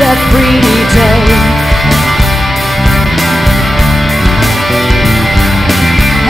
every day.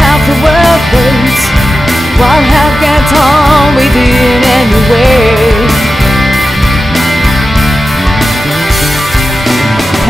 Half the world waits while half gets on with it anyway.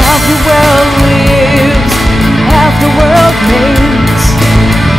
Half the world lives, half the world makes,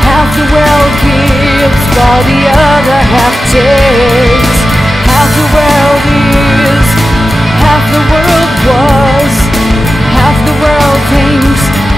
half the world gives while the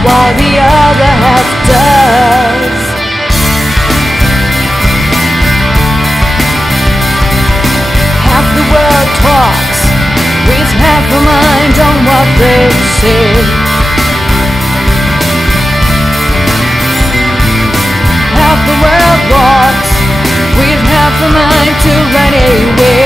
while the other half does. Half the world talks with half a mind on what they say. Half the world walks with half a mind to run away.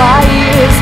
World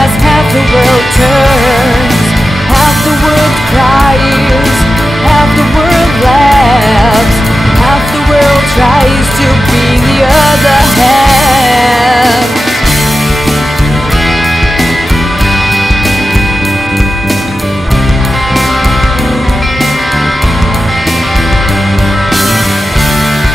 as half the world turns. Half the world cries, half the world laughs, half the world tries to be the other half.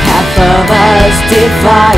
Half of us divided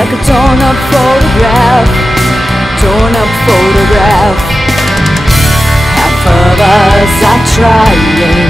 like a torn up photograph, torn up photograph. Half of us are trying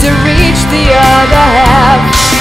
to reach the other half,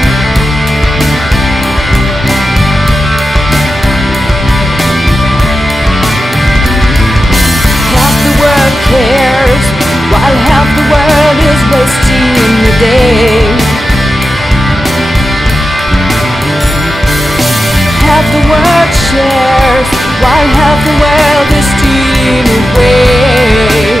shares Why half the world is stealing away?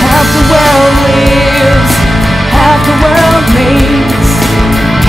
Half the world lives Half the world makes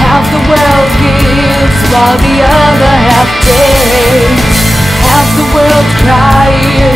Half the world gives While the other half takes. Half the world cries